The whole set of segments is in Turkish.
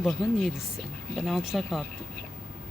Sabahın 7'si. Ben 6'da kalktım.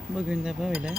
Bugün de böyle.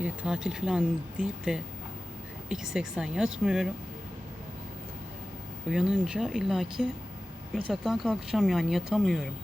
Yine tatil falan deyip de 2.80 yatmıyorum. Uyanınca illaki yataktan kalkacağım yani yatamıyorum.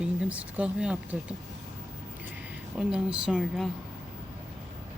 Beğendim süt kahve yaptırdım. Ondan sonra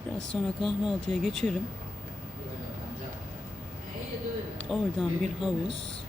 biraz sonra kahvaltıya geçerim. Oradan bir havuz.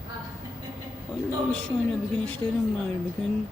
Ondan sonra bugün işlerim var. Bugün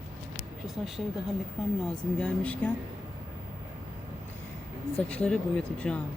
şu saçları da halletmem lazım gelmişken. Saçları boyatacağım.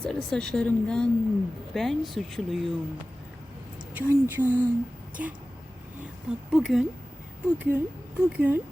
Sarı saçlarımdan ben suçluyum. Can can gel. Bak bugün, bugün, bugün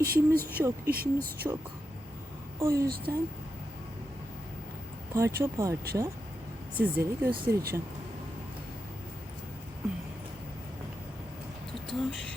işimiz çok, işimiz çok. O yüzden parça parça sizlere göstereceğim. Totoş.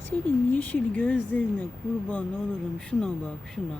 Senin yeşil gözlerine kurban olurum. Şuna bak şuna.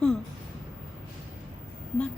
Ha. Bak.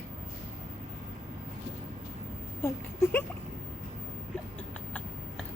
Bak.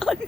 Ay.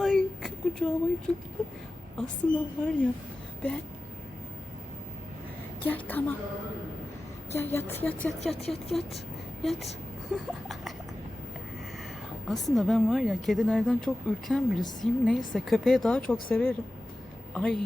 Ay kucağıma çıktı. Aslında var ya ben Gel tamam. Gel yat yat yat yat yat yat. Yat. Aslında ben var ya kedilerden çok ürken birisiyim. Neyse köpeği daha çok severim. Ay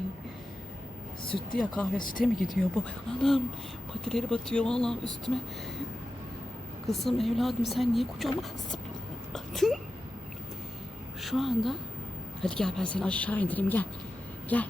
sütlü ya kahve süte mi gidiyor bu? Anam patileri batıyor vallahi üstüme. Kızım evladım sen niye kucağıma zıpladın? Şu anda hadi gel ben seni aşağı indireyim gel. Gel.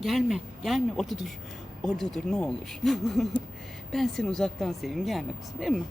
Gelme gelme orada dur. Orada dur ne olur. ben seni uzaktan seveyim gelme kızım değil mi?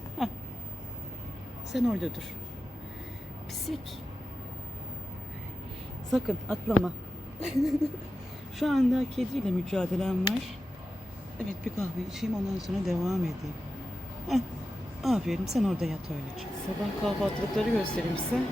Sen orada dur. Pisik. Sakın atlama. Şu anda kediyle mücadelem var. Evet bir kahve içeyim ondan sonra devam edeyim. Heh. Aferin sen orada yat öylece. Sabah kahvaltılıkları göstereyim size.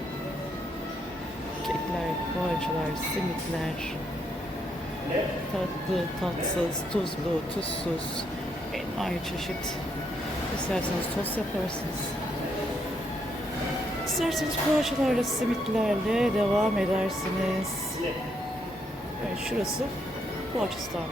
Kekler, poğaçalar, simitler, tatlı, tatsız, tuzlu, tuzsuz, ayrı çeşit. İsterseniz tost yaparsınız. İsterseniz poğaçalarla, simitlerle devam edersiniz. Evet, şurası poğaça stand.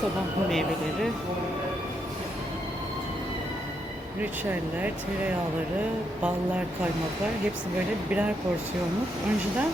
Sabah meyveleri, reçeller, tereyağları, ballar, kaymaklar hepsi böyle birer porsiyonluk. Önceden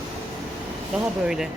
daha böyle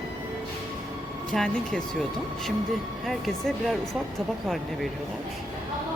kendin kesiyordun. Şimdi herkese birer ufak tabak haline veriyorlar.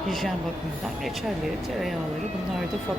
Hijyen bakımından reçelleri, tereyağları bunlar da ufak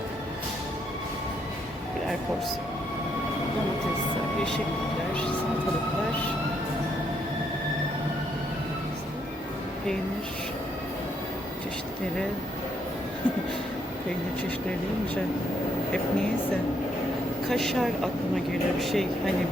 birer porsiyon. Domatesler, yeşillikler, salatalıklar, peynir çeşitleri, peynir çeşitleri deyince hep niyeyse kaşar aklıma geliyor bir şey hani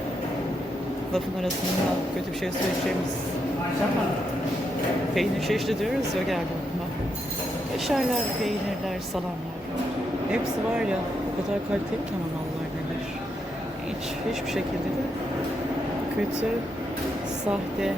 lafın arasında kötü bir şey söyleyeceğimiz peynir çeşidi diyoruz ya geldi aklıma. Kaşarlar, peynirler, salamlar. Hepsi var ya o kadar kaliteli ki aman Allah neler. Hiç, hiçbir şekilde de kötü, sahte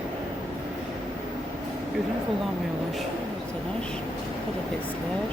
ürün kullanmıyorlar. Yumurtalar, patatesler,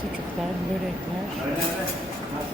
sucuklar, börekler,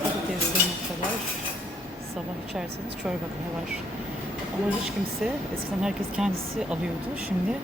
patatesli yumurtalar. Sabah içerseniz çorba bile var. Ama hiç kimse, eskiden herkes kendisi alıyordu. Şimdi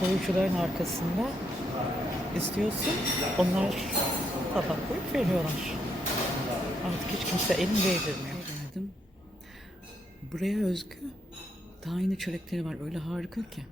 koyucuların arkasında istiyorsun. Onlar tabak koyup veriyorlar. Artık hiç kimse elini değdirmiyor. Buraya özgü yeni çörekleri var. Öyle harika ki.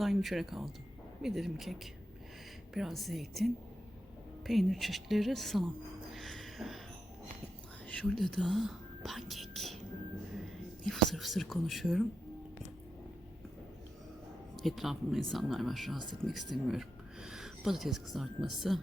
Yeni çörek aldım. Bir dilim kek. Biraz zeytin. Peynir çeşitleri salam. Şurada da pankek. Ne fısır fısır konuşuyorum. Etrafımda insanlar var. Rahatsız etmek istemiyorum. Patates kızartması.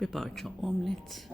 Bir parça omlet.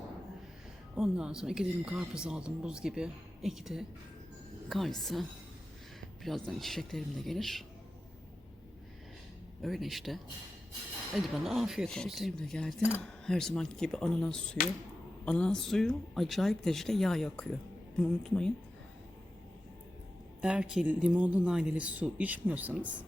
Ondan sonra iki dilim karpuz aldım buz gibi. İki de kayısı. Birazdan içeceklerim de gelir. Öyle işte. Hadi bana afiyet olsun. Çiçeklerim de geldi. Her zamanki gibi ananas suyu. Ananas suyu acayip derecede yağ yakıyor. Bunu unutmayın. Eğer ki limonlu naneli su içmiyorsanız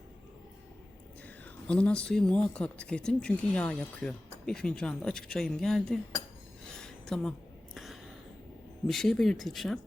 Ananas suyu muhakkak tüketin çünkü yağ yakıyor. Bir fincan da açık çayım geldi. Tamam. Bir şey belirteceğim.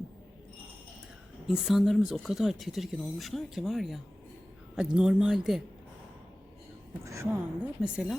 İnsanlarımız o kadar tedirgin olmuşlar ki var ya. Hadi normalde bak şu anda mesela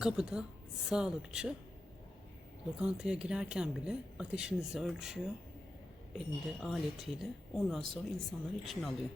kapıda sağlıkçı lokantaya girerken bile ateşinizi ölçüyor elinde aletiyle. Ondan sonra insanları için alıyor.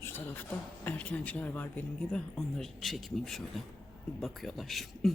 Şu tarafta erkenciler var benim gibi. Onları çekmeyeyim şöyle. Bakıyorlar.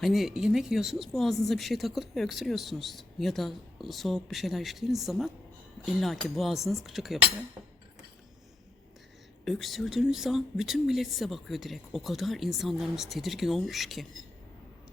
Hani yemek yiyorsunuz boğazınıza bir şey takılıyor öksürüyorsunuz. Ya da soğuk bir şeyler içtiğiniz zaman illaki boğazınız gıcık yapıyor. Öksürdüğünüz an bütün millet size bakıyor direkt. O kadar insanlarımız tedirgin olmuş ki.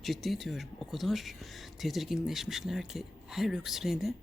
Ciddi diyorum. O kadar tedirginleşmişler ki her öksüreni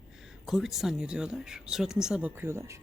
Covid zannediyorlar. Suratınıza bakıyorlar.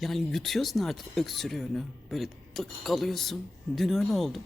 Yani yutuyorsun artık öksürüğünü. Böyle tık kalıyorsun. Dün öyle oldu.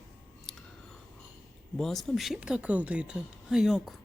Boğazıma bir şey mi takıldıydı? Ha yok.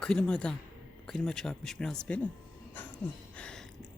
Klimadan. Klima çarpmış biraz beni.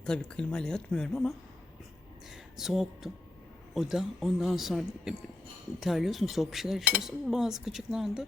Tabii klimayla yatmıyorum ama soğuktu. O da ondan sonra e, terliyorsun, soğuk bir şeyler içiyorsun. Boğaz gıcıklandı.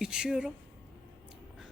İçiyorum.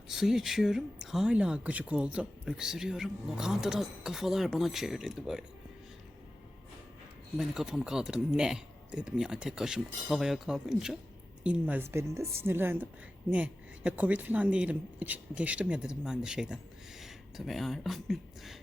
Suyu içiyorum. Hala gıcık oldu. Öksürüyorum. Lokantada kafalar bana çevrildi böyle. Ben kafamı kaldırdım. Ne? Dedim yani tek kaşım havaya kalkınca. inmez benim de sinirlendim. Ne? Ya Covid falan değilim. Hiç geçtim ya dedim ben de şeyden. Tabii yani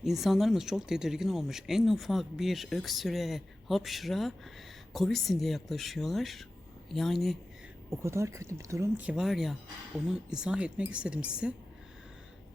insanlarımız çok tedirgin olmuş. En ufak bir öksüre, hapşıra Covid'sin diye yaklaşıyorlar. Yani o kadar kötü bir durum ki var ya onu izah etmek istedim size.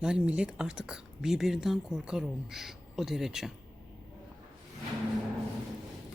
Yani millet artık birbirinden korkar olmuş. O derece.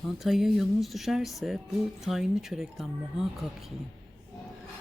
Antalya'ya yolunuz düşerse bu tayinli çörekten muhakkak yiyin.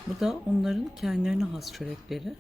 Bu da onların kendilerine has çörekleri.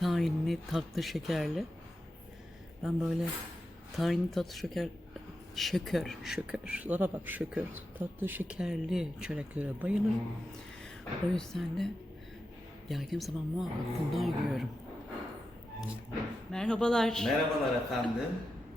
Tayinli, tatlı, şekerli. Ben böyle tayinli, tatlı, şeker, şeker, şeker, lafa bak şeker, tatlı, şekerli çöreklere bayılırım. O yüzden de geldiğim zaman muhakkak bundan yiyorum. Merhabalar. Merhabalar efendim.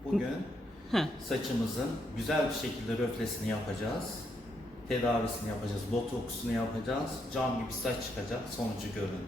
Bugün Heh. saçımızın güzel bir şekilde röflesini yapacağız. Tedavisini yapacağız, botoksunu yapacağız. Cam gibi saç çıkacak, sonucu görün.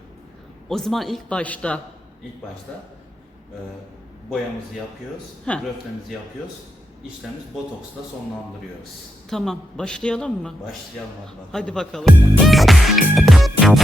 O zaman ilk başta İlk başta e, boyamızı yapıyoruz, Heh. röflemizi yapıyoruz. İşlemimiz botoksla sonlandırıyoruz. tamam başlayalım mı? Başlayalım hadi bakalım. Hadi bakalım.